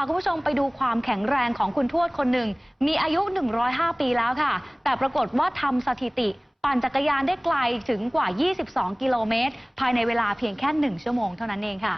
าคุณผู้ชมไปดูความแข็งแรงของคุณทวดคนหนึ่ง มีอายุ 105 ปีแล้วค่ะ แต่ปรากฏว่าทำสถิติ ปั่นจักรยานได้ไกลถึงกว่า 22 กิโลเมตร ภายในเวลาเพียงแค่ 1 ชั่วโมงเท่านั้นเองค่ะ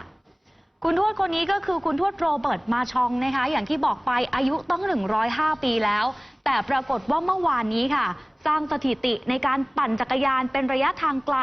คุณทวดคนนี้ก็คือคุณทวดโรเบิร์ตมาชองนะคะ อย่างที่บอกไปอายุต้อง 105 ปีแล้ว แต่ปรากฏว่าเมื่อวานนี้ค่ะ สร้างสถิติในการปั่นจักรยานเป็นระยะทางไกล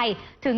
ถึง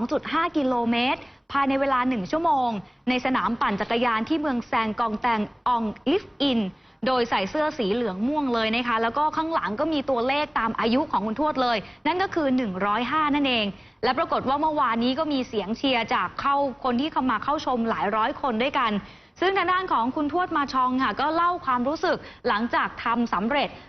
22.5 กิโลเมตร ภายในเวลา 1 ชั่วโมง ในสนามปั่นจักรยานที่เมืองแซงกองแตงอองลิฟอิน โดยใส่เสื้อสีเหลืองม่วงเลยนะคะ แล้วก็ข้างหลังก็มีตัวเลขตามอายุของคุณทวดเลย นั่นก็คือ 105 นั่นเอง และปรากฏว่าเมื่อวานนี้ก็มีเสียงเชียร์จากเข้าคนที่เข้ามาเข้าชมหลายร้อยคนด้วยกัน ซึ่งทางด้านของคุณทวดมาชองค่ะ ก็เล่าความรู้สึกหลังจากทำสำเร็จ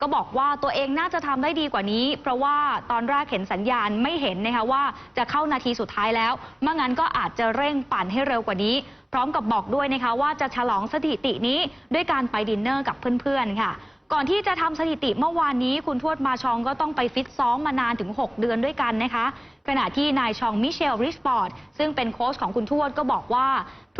ก็บอกว่าตัวเองน่าจะทำได้ดีกว่านี้ เพราะว่าตอนแรกเห็นสัญญาณไม่เห็นนะคะว่าจะเข้านาทีสุดท้ายแล้วไม่งั้นก็อาจจะเร่งปั่นให้เร็วกว่านี้ พร้อมกับบอกด้วยนะคะว่าจะฉลองสถิตินี้ด้วยการไปดินเนอร์กับเพื่อนๆค่ะ ก่อนที่จะทำสถิติเมื่อวานนี้คุณทวดมาชองก็ต้องไปฟิตซ้อมมานานถึง 6 เดือนด้วยกันนะคะ ขณะที่นายชองมิเชลริชปอร์ดซึ่งเป็นโค้ชของคุณทวดก็บอกว่า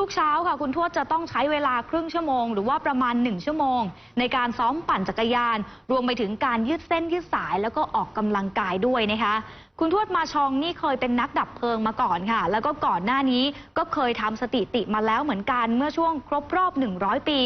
ทุกๆ เช้าค่ะ คุณทวดจะต้องใช้เวลาครึ่งชั่วโมง หรือว่าประมาณ 1 ชั่วโมง ในการซ้อมปั่นจักรยาน รวมไปถึงการยืดเส้นยืดสายแล้วก็ออกกำลังกายด้วยนะคะ คุณทวดมาชองนี่เคยเป็นนักดับเพลิงมาก่อนค่ะ แล้วก็ก่อนหน้านี้ก็เคยทำสถิติมาแล้วเหมือนกันเมื่อช่วงครบรอบ 100 ปี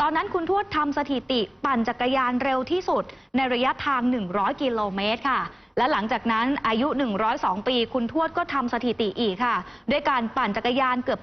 ตอนนั้นคุณทวดทำสถิติปั่นจักรยานเร็วที่สุด ในระยะทาง 100 กิโลเมตรค่ะ และหลังจากนั้นอายุ 102 ปี คุณทวดก็ทำสถิติอีกค่ะ ด้วยการปั่นจักรยานเกือบ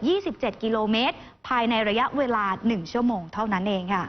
27 กิโลเมตร ภายในระยะเวลา 1 ชั่วโมงเท่านั้นเองค่ะ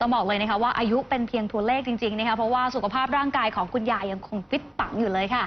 ต้องบอกเลยนะคะว่าอายุเป็นเพียงตัวเลขจริงๆนะคะเพราะว่าสุขภาพร่างกายของคุณยายยังคงฟิตปังอยู่เลยค่ะ